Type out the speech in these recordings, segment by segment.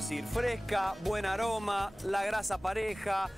decir, fresca, buen aroma, la grasa pareja,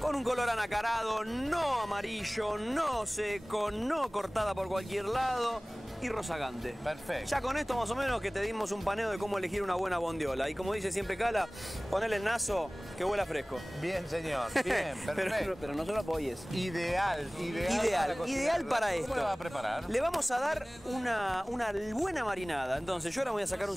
con un color anacarado, no amarillo, no seco, no cortada por cualquier lado y rozagante. Perfecto. Ya con esto más o menos que te dimos un paneo de cómo elegir una buena bondiola. Y como dice siempre Cala, ponele el naso que huela fresco. Bien, señor. Bien, pero, perfecto. pero no se lo apoyes. Ideal, ideal. Ideal, para cocinar. ideal para esto. ¿Cómo lo a preparar? Le vamos a dar una, una buena marinada. Entonces, yo ahora voy a sacar un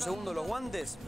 segundo los guantes.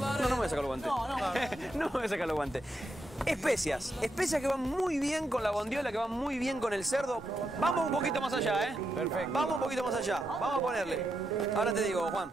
No, no me voy a sacar los guantes. No, no. no me voy a sacar los guantes. Especias. Especias que van muy bien con la bondiola, que van muy bien con el cerdo. Vamos un poquito más allá, ¿eh? Perfecto. Vamos un poquito más allá. Vamos a ponerle. Ahora te digo, Juan.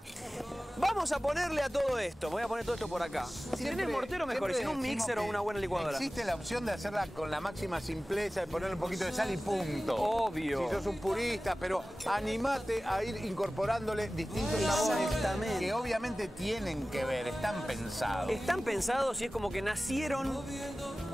Vamos a ponerle a todo esto. Voy a poner todo esto por acá. Si tenés mortero, mejor. Y si no, un mixer o una buena licuadora. Existe la opción de hacerla con la máxima simpleza, de ponerle un poquito de sal y punto. Obvio. Si sos un purista, pero animate a ir incorporándole distintos sabores Exactamente. que obviamente tienen que ver, están pensados. Están pensados y es como que nacieron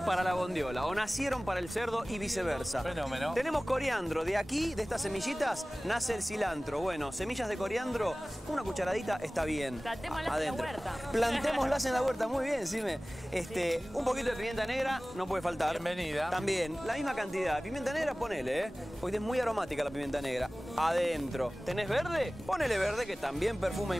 para la bondiola o nacieron para el cerdo y viceversa. Fenómeno. Tenemos coriandro. De aquí, de estas semillitas, nace el cilantro. Bueno, semillas de coriandro, una cucharadita está bien. Plantémoslas en la Adentro. huerta. Plantémoslas en la huerta, muy bien, Sime. Este, un poquito de pimienta negra, no puede faltar. Bienvenida. También, la misma cantidad. Pimienta negra, ponele, ¿eh? Porque es muy aromática la pimienta negra. Adentro. ¿Tenés verde? Ponele verde, que también perfuma y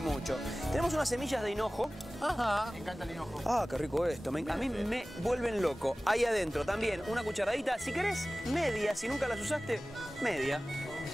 mucho. Tenemos unas semillas de hinojo. Ajá. Me encanta el hinojo. Ah, qué rico esto. Me- a mí me vuelven loco. Ahí adentro también una cucharadita. Si querés, media. Si nunca las usaste, media.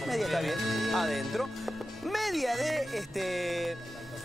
Media está bien. Adentro. Media de este.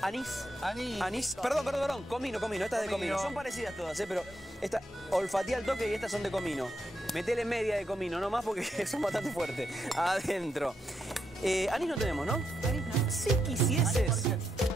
Anís. Anís. Anís. Perdón, perdón, perdón. Comino, comino. Esta es de Comino. Son parecidas todas, ¿eh? Pero esta olfatea al toque y estas son de comino. Metele media de comino, no más porque son bastante fuertes. Adentro. Eh, anís no tenemos, ¿no? Si quisieses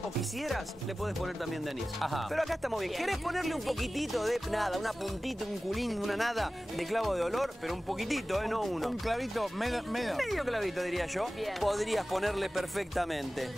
o quisieras, le puedes poner también de anís. Ajá. Pero acá estamos bien. ¿Querés ponerle un poquitito de nada, una puntita, un culín, una nada de clavo de olor? Pero un poquitito, ¿eh? No uno. Un clavito menos. Medio clavito, diría yo. Bien. Podrías ponerle perfectamente.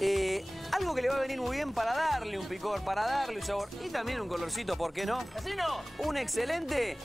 Eh, algo que le va a venir muy bien para darle un picor, para darle un sabor y también un colorcito, ¿por qué no? ¡Casino! Un excelente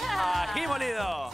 ají molido.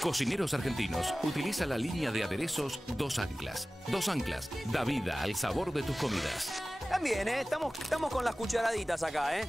Cocineros Argentinos utiliza la línea de aderezos Dos Anclas. Dos Anclas da vida al sabor de tus comidas. También, ¿eh? Estamos, estamos con las cucharaditas acá, ¿eh?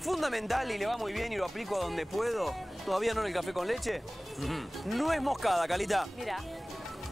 Fundamental y le va muy bien y lo aplico a donde puedo. Todavía no en el café con leche. Nuez moscada, Calita. Mira,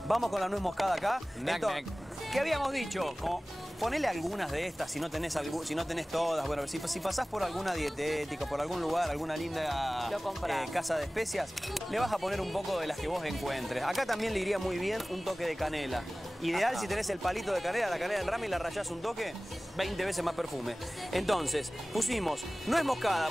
Vamos con la nuez moscada acá. Nac, Entonces, ¿Qué habíamos dicho? Como, ponele algunas de estas si no tenés, si no tenés todas. Bueno, si, si pasás por alguna dietética, por algún lugar, alguna linda eh, casa de especias, le vas a poner un poco de las que vos encuentres. Acá también le iría muy bien un toque de canela. Ideal si tenés el palito de canela, la canela en rama y la rayás un toque, 20 veces más perfume. Entonces, pusimos nuez moscada,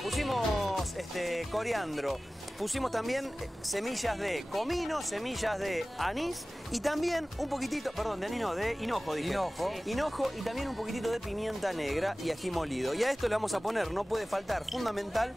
pusimos este, coriandro, pusimos también eh, semillas de comino, semillas de anís y también un poquitito, perdón, de anís no, de hinojo dije. Hinojo. Hinojo y también un poquitito de pimienta negra y ají molido. Y a esto le vamos a poner, no puede faltar, fundamental,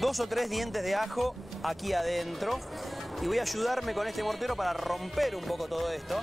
dos o tres dientes de ajo aquí adentro. Y voy a ayudarme con este mortero para romper un poco todo esto.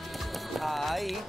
Ahí.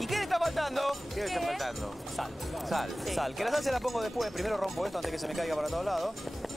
¿Y qué le está faltando? ¿Qué le está faltando? Sal. Sal. Sal. Que la sal se la pongo después. Primero rompo esto antes que se me caiga para todos lados.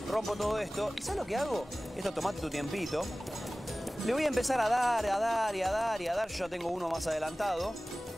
Rompo todo esto. ¿Y sabes lo que hago? Esto tomate tu tiempito. Le voy a empezar a dar, a dar y a dar y a dar. Yo ya tengo uno más adelantado.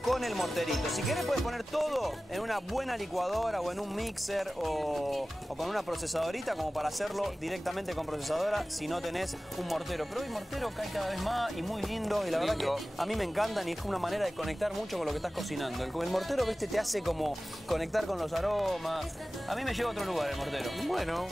Con el morterito. Si querés puedes poner todo en una buena licuadora o en un mixer o, o con una procesadorita como para hacerlo directamente con procesadora si no tenés un mortero. Pero hoy mortero cae cada vez más y muy lindo y la verdad que a mí me encantan y es una manera de conectar mucho con lo que estás cocinando. El, el mortero, viste, te hace como conectar con los aromas. A mí me lleva a otro lugar el mortero. Bueno,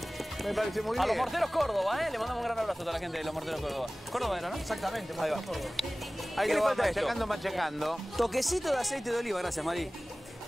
me parece muy A los bien. morteros Córdoba, ¿eh? Le mandamos un gran abrazo a toda la gente de los morteros Córdoba. Córdoba era, ¿no? Exactamente, Ahí va. Ahí ¿Qué le falta a esto? machacando, machacando. Toquecito de aceite de oliva, gracias, Mari.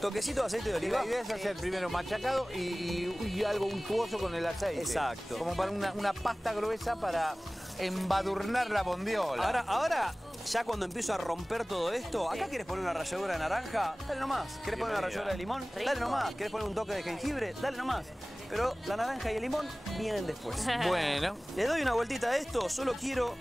Toquecito de aceite de oliva. la idea es hacer primero machacado y, y- y algo untuoso con el aceite. Exacto. Como para una, una pasta gruesa para embadurnar la bondiola. Ahora, ahora, ya cuando empiezo a romper todo esto, acá quieres poner una ralladura de naranja, dale nomás. ¿Querés poner una ralladura de limón? Dale nomás. ¿Querés poner un toque de jengibre? Dale nomás. Pero la naranja y el limón vienen después. Bueno. Le doy una vueltita a esto, solo quiero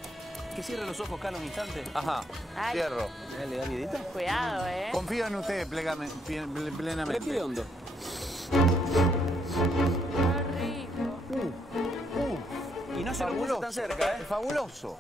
que cierre los ojos, Cala, un instante. Ajá. Ay. Cierro. ¿Le da miedito? cuidado, ¿eh? Confío en ustedes plegame- plen- plen- plenamente. Respire hondo. Rico. Y no se lo tan cerca, Es ¿eh? fabuloso.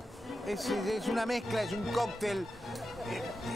Es, es una mezcla, es un cóctel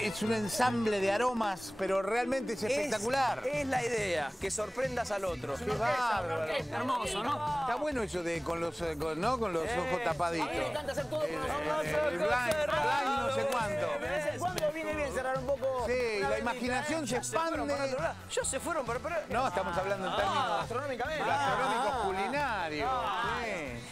es un ensamble de aromas, pero realmente es espectacular. Es, es la idea, que sorprendas al otro. Qué bárbaro. Hermoso, ¿no? Está bueno eso de con los, eh, con, ¿no? con los ojos tapaditos. A mí me encanta hacer todo con los ojos Eh, el blind, blind no sé cuánto. De vez en cuando viene bien cerrar un poco. Sí, la imaginación se expande. para otro lado. Ya se fueron, pero... pero- No, estamos hablando en Ah, términos gastronómicamente. gastronómicos culinarios.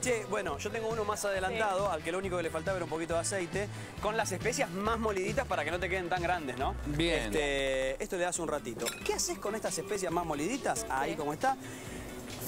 Che, bueno, yo tengo uno más adelantado, al que lo único que le faltaba era un poquito de aceite, con las especias más moliditas para que no te queden tan grandes, ¿no? Bien. Este, esto le das un ratito. ¿Qué haces con estas especias más moliditas? Ahí como está.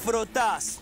Frotás,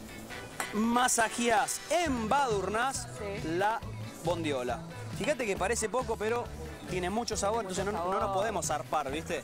masajeás, embadurnás Sí. la bondiola. Fíjate que parece poco, pero tiene mucho sabor, entonces no, no nos podemos zarpar, ¿viste?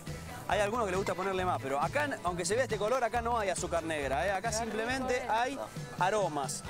Hay algunos que les gusta ponerle más, pero acá, aunque se vea este color, acá no hay azúcar negra, ¿eh? acá simplemente hay aromas,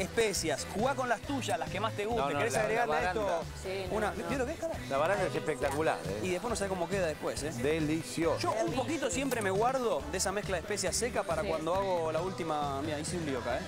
especias. Jugá con las tuyas, las que más te gusten. No, no, ¿Querés la- la agregarle a esto. Sí, no, una... no. ¿Vieron lo que es, cara? La baranda es espectacular. ¿eh? Y después no sabés cómo queda después, ¿eh? Delicioso. Yo un poquito siempre me guardo de esa mezcla de especias seca para Sí. cuando hago la última... Mira, hice un lío acá, ¿eh?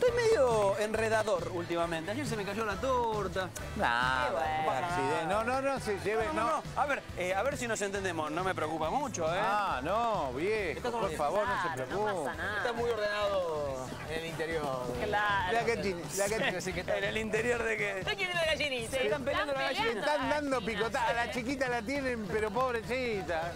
Estoy medio enredador últimamente. Ayer se me cayó la torta. Bueno. No, no, no se lleve, No, no, no. A ver, eh, a ver si nos entendemos. No me preocupa mucho, ¿eh? Ah, no, viejo, por favor, no se preocupe. pasa nada. Está muy ordenado en el interior. Claro. La que tiene, la. Así que En el interior de que... ¿Qué quiere la gallinita? Sí. Están peleando la gallina. Están dando Gallina, picotada. A la chiquita la tienen, pero pobrecita.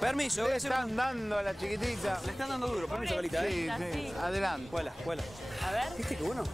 Permiso, Le están dando a la chiquitita. Le están dando duro. Permiso, Galita, ¿eh? Sí, sí. Sí. Adelante. Cuela, cuela. A ver. ¿Viste qué bueno?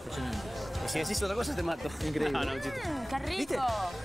Si decís otra cosa te mato. Increíble. No, no. Mm, qué rico. ¿Viste?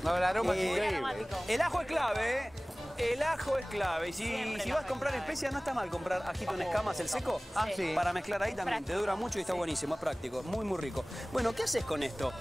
No, el aroma es Eh, increíble. El ajo es clave, ¿eh? El ajo es clave. Y si, Siempre si el vas a comprar especias, no está mal comprar ajito en escamas, el seco. Ah, sí. Para mezclar ahí también. Te dura mucho y está buenísimo, es práctico. Muy, muy rico. Bueno, ¿qué haces con esto?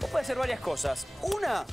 Vos puedes hacer varias cosas. Una,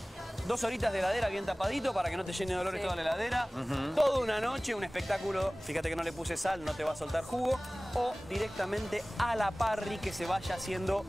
dos horitas de heladera bien tapadito para que no te llene de dolores Sí. toda la heladera. Toda una noche, un espectáculo. Fíjate que no le puse sal, no te va a soltar jugo. O directamente a la parry que se vaya haciendo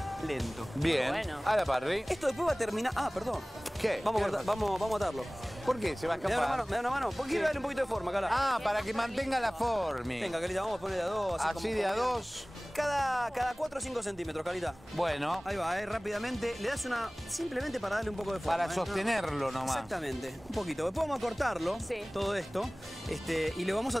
lento. Bien. Bueno. A la parry. Esto después va a terminar. Ah, perdón. ¿Qué? Vamos a, ¿Qué cortar- vamos, vamos a atarlo. ¿Por qué? ¿Se va a ¿Me da una mano? escapar? ¿Me da una mano? Porque quiero darle un poquito de forma, cara. Ah, para que mantenga la forma. Venga, Calita, vamos a ponerle a dos. Así como- de a dos. Cada, cada 4 o 5 centímetros, Calita. Bueno, Ahí va, eh, rápidamente. Le das una. Simplemente para darle un poco de forma. para eh, sostenerlo ¿no? nomás. Exactamente, un poquito. Después vamos a cortarlo, Sí. todo esto, este, y le vamos a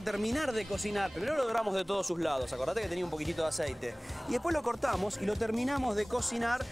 terminar de cocinar. Primero lo doramos de todos sus lados, acordate que tenía un poquitito de aceite. Y después lo cortamos y lo terminamos de cocinar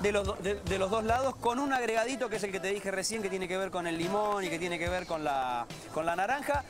de los, de, de los dos lados con un agregadito que es el que te dije recién, que tiene que ver con el limón y que tiene que ver con la, con la naranja,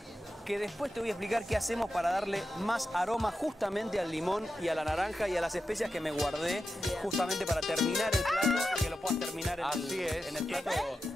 que después te voy a explicar qué hacemos para darle más aroma justamente al limón y a la naranja y a las especias que me guardé justamente para terminar el plato y que lo puedas terminar en, Así el, es. en el plato.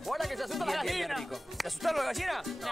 Guarda que se asusta la gallina. ¿Te asustaron la gallina? No.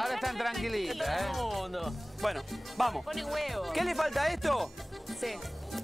Ahora están tranquilitas, ¿eh? No, no. Bueno, vamos. Pone huevo. ¿Qué le falta a esto? Sí.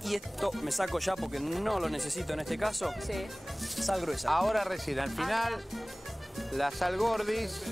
Y esto me saco ya porque no lo necesito en este caso. Sí. Sal gruesa. Ahora recién, al final, la sal gordis.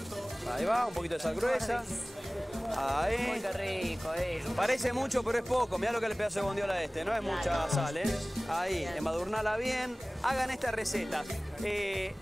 Ahí va, un poquito de sal gruesa. Muy Ahí. qué rico eso. Parece mucho, pero es poco. Mirá lo que le pedazo de bondiola a este. No es mucha sal, ¿eh? Ahí, embadurnala bien. Hagan esta receta. Eh,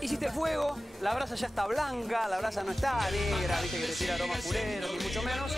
hiciste fuego, la brasa ya está blanca, la brasa no está negra, viste que te tira aroma purero, ni mucho menos.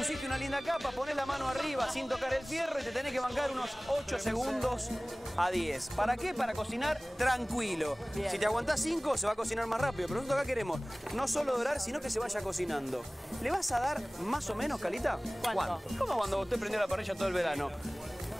Pusiste una linda capa, pones la mano arriba sin tocar el fierro y te tenés que bancar unos 8 segundos a 10. ¿Para qué? Para cocinar tranquilo. Bien. Si te aguantás 5 se va a cocinar más rápido, pero nosotros acá queremos no solo dorar, sino que se vaya cocinando. ¿Le vas a dar más o menos, Calita? ¿Cuánto? ¿Cómo cuando usted prendió la parrilla todo el verano?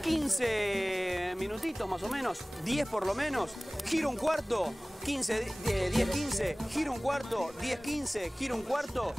15 minutitos más o menos, 10 por lo menos, giro un cuarto, 15, eh, 10, 15, giro un cuarto, 10, 15, giro un cuarto,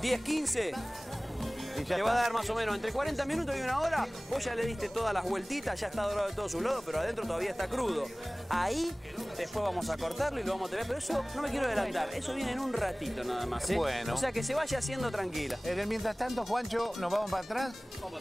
10, 15. Y ya Te va a dar más o menos entre 40 minutos y una hora. Vos ya le diste todas las vueltitas, ya está dorado de todos sus lados, pero adentro todavía está crudo. Ahí después vamos a cortarlo y lo vamos a tener. Pero eso no me quiero adelantar, eso viene en un ratito nada más. ¿eh? Bueno. O sea que se vaya haciendo tranquila. En el mientras tanto, Juancho, nos vamos para atrás.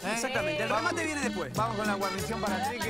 ¿Eh? Exactamente, el remate viene después. Vamos con la guarnición para Triqui.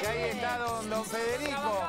Que ahí está don, don Federico.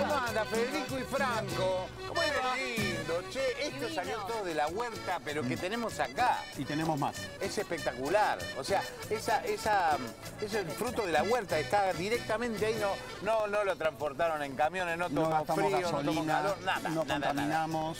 ¿Cómo anda Federico y Franco? ¿Cómo es lindo? Che, esto salió todo de la huerta, pero que tenemos acá. Y tenemos más. Es espectacular. O sea, esa, esa, ese fruto de la huerta está directamente ahí. No, no, no lo transportaron en camiones, no No tomó gastamos frío, no tomó calor, nada, no nada, nada. contaminamos.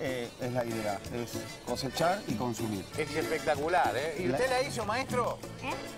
Eh, es la idea, es cosechar y consumir. Es espectacular, ¿eh? ¿Y usted la hizo, maestro?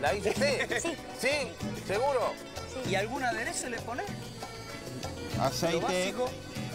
¿La hizo usted? Sí. ¿Sí? ¿Seguro? ¿Y algún aderezo le pones? Aceite,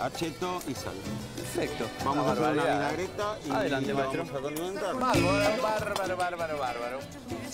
acheto y sal. Perfecto. Vamos a hacer una vinagreta y Adelante, maestro. vamos a condimentar. Bárbaro, bárbaro, bárbaro, bárbaro.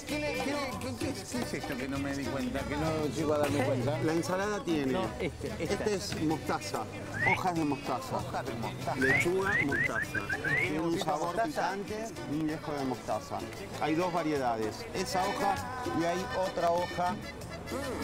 ¿Qué, le- qué le- qué- qué es- qué es esto que no me di cuenta? Que no llego a darme cuenta. La ensalada tiene, este, esta. este es mostaza, hojas de mostaza, Hojas de mostaza. lechuga, mostaza. Tiene un sabor picante y un dejo de mostaza. Hay dos variedades, esa hoja y hay otra hoja,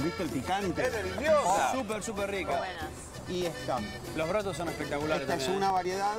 ¿viste el picante? Es deliciosa. Súper, súper rica. Buenas. Y esta. Los brotos son espectaculares Esta es también. ¿eh? una variedad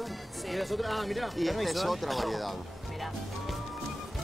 Y las otras, ah, mirá. y esta es ¿eh? otra variedad. Mirá.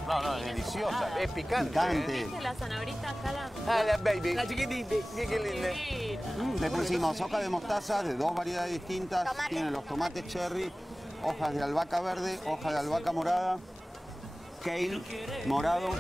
No, no, es deliciosa. Es picante. ¿eh? Picante. ¿Viste la zanabrita acá? La... Ah, la baby. La chiquitita. Qué, qué linda. Mira. Le pusimos hoja de mostaza de dos variedades distintas. Tiene los tomates cherry, hojas de albahaca verde, hoja de albahaca morada, kale morado,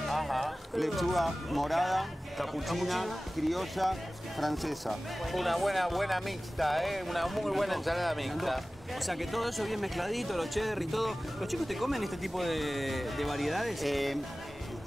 lechuga morada, capuchina, criolla, francesa. Una buena, buena mixta, ¿eh? Una muy buena ensalada mixta. O sea que todo eso bien mezcladito, los cherry, todo. ¿Los chicos te comen este tipo de, de variedades? Eh,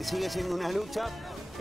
sigue siendo una lucha,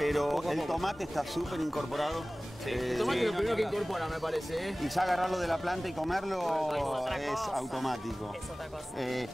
pero el tomate está súper incorporado. Eh, El tomate es lo primero que incorpora, me parece, ¿eh? y ya agarrarlo de la planta y comerlo Es otra es cosa. automático. Es otra cosa. Eh,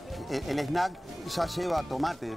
el snack ya lleva tomate.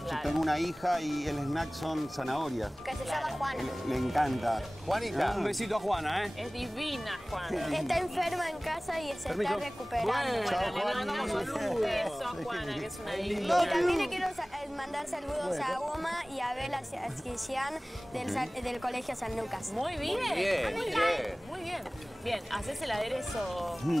Yo Claro. tengo una hija y el snack son zanahorias. que se llama Juana. Le, le encanta. Juanita. Un besito a Juana, ¿eh? Es divina, Juana. Está enferma en casa y se está recuperando. Bueno, le mandamos un beso a Juana, que es una Y divina. también le quiero eh, mandar saludos a Goma y a Bela Asquisian del, sa- del Colegio San Lucas. Muy bien. bien, Ah, muy bien. bien. Muy bien. Bien, haces el aderezo Mm.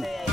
de ahí.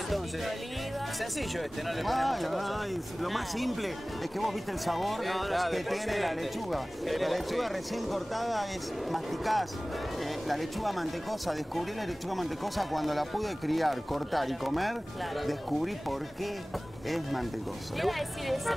Entonces, Oliva. Sencillo este, no le ponen Ay, mucha cosa. ay, lo más simple es que vos viste el sabor no, que tiene la lechuga. La lechuga recién cortada es masticás. Eh, la lechuga mantecosa, descubrí la lechuga mantecosa cuando la pude criar, cortar y comer. Claro. Descubrí por qué es mantecosa. Te iba a decir eso.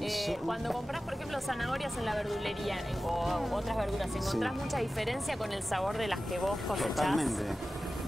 Que- Eh, cuando compras, por ejemplo, zanahorias en la verdulería o otras verduras, ¿encontrás mucha diferencia con el sabor de las que vos cosechás? Totalmente.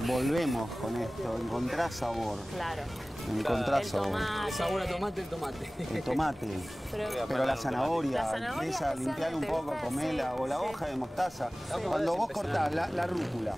Volvemos con esto, encontrás sabor. Claro. Encontrás El sabor. tomate. Sabor a tomate, el tomate. El tomate. Pero, Pero la zanahoria, La zanahoria esa, limpiar un poco, comela, sí, o la sí. hoja de mostaza. Cuando vos cortás la, la rúcula,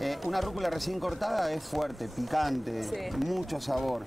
eh, una rúcula recién cortada es fuerte, picante, Sí. mucho sabor.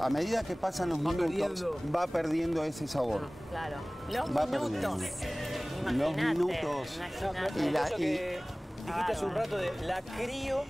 A medida que pasan los Va minutos, perdiendo. va perdiendo ese sabor. Claro. Los Va minutos. perdiendo. Los minutos. imaginate. Y la- que dijiste hace un rato de la crío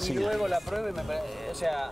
y Sí. luego la pruebo y me pare- O sea,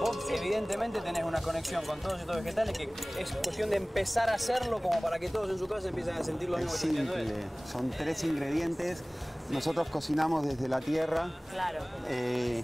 vos evidentemente tenés una conexión con todos estos vegetales que es cuestión de empezar a hacerlo como para que todos en su casa empiecen a sentir lo Es mismo que haciendo simple. Son tres ingredientes. Nosotros cocinamos desde la tierra. Claro. Eh,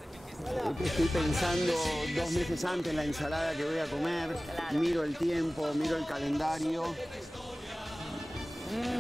estoy pensando dos meses antes en la ensalada que voy a comer, miro el tiempo, miro el calendario.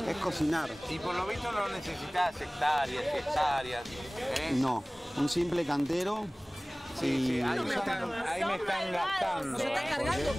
Es cocinar, Y por lo visto no necesitas hectáreas hectáreas. ¿eh? no. Un simple cantero. Sí, y sí, ahí me están, ahí me están gastando. Se está cargando,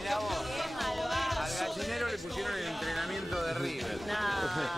Mirá vos, Al gallinero le pusieron el entrenamiento de River. No,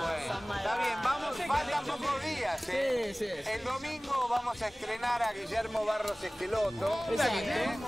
Bueno, son está bien, vamos, faltan pocos días. ¿eh? Sí, sí, sí. El domingo vamos a estrenar a Guillermo Barros Esqueloto. ¿eh?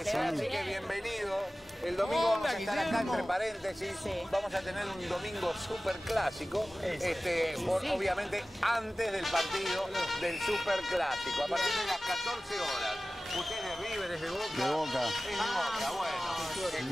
Así que bienvenido. El domingo vamos a estar acá entre paréntesis. Sí. Vamos a tener un domingo súper clásico. Este, por- Obviamente antes del partido del súper clásico. A partir de las 14 horas. Usted es de River, es de Boca. De Boca. Es de Boca, bueno.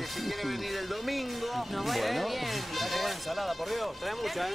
Este, si quiere venir el domingo. Nos va ir bien. Buena ensalada, por Dios, trae ¡Qué mucha, ¿eh?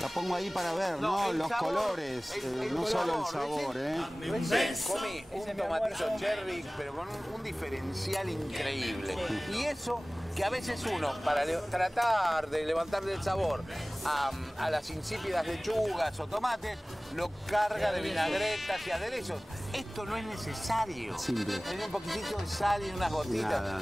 La pongo ahí para ver, ¿no? el Los sabor, colores, el- eh, el no solo el sabor, ¿eh? Recién comí un tomatito cherry, pero con un, un diferencial increíble. Y eso que a veces uno, para tratar de levantarle el sabor a, a las insípidas lechugas o tomates, lo carga de vinagretas y aderezos. Esto no es necesario. Simple. Es un poquitito de sal y unas gotitas. Nada,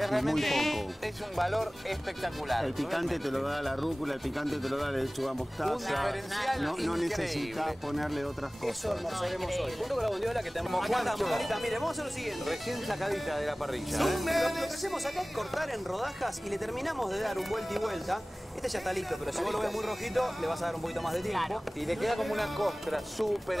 es realmente muy poco. es un valor espectacular. El picante te lo da la rúcula, el picante te lo da la lechuga Un mostaza. diferencial No, no necesitas ponerle otras Eso cosas. almorzaremos hoy. Junto con la bondiola que tenemos acá mire, vamos a hacer lo siguiente. Recién sacadita de la parrilla. Lo, ¿eh? lo que hacemos acá es cortar en rodajas y le terminamos de dar un vuelta y vuelta. Este ya está listo, pero si vos lo ves muy rojito, le vas a dar un poquito más de tiempo. Claro. Y le queda como una costra súper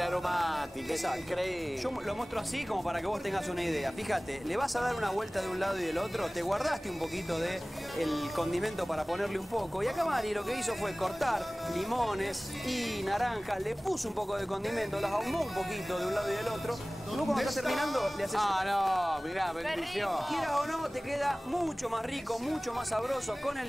aromática, es Exacto. increíble. Yo lo muestro así como para que vos tengas una idea. Fíjate, le vas a dar una vuelta de un lado y del otro, te guardaste un poquito de el condimento para ponerle un poco. Y acá Mari lo que hizo fue cortar limones y naranjas, le puso un poco de condimento, las ahumó un poquito de un lado y del otro. Y vos cuando estás terminando, le haces Ah, no, mirá, bendición. Quieras o no, te queda mucho más rico, mucho más sabroso con el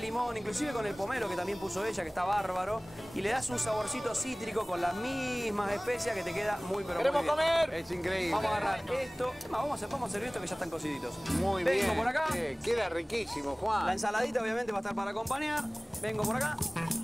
limón, inclusive con el pomelo que también puso ella, que está bárbaro. Y le das un saborcito cítrico con las mismas especias que te queda muy pero muy ¡Queremos bien. comer! Es increíble. Vamos a agarrar esto. Vamos a, vamos a servir esto que ya están cociditos. Muy Vengo bien. por acá. Sí, queda riquísimo, Juan. La ensaladita obviamente va a estar para acompañar. Vengo por acá.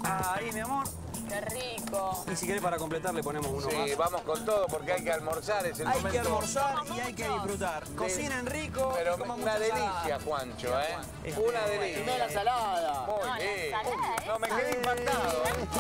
Ahí, mi amor. Qué rico. Y si querés para completar le ponemos uno Sí, más. vamos con todo porque hay que almorzar, es el Hay momento. que almorzar y hay que disfrutar. Cocinen rico. Pero una mucha delicia. Juancho, ¿eh? Una bueno. delicia. La ensalada. Muy No, la bien. No, me quedé impactado. ¿eh?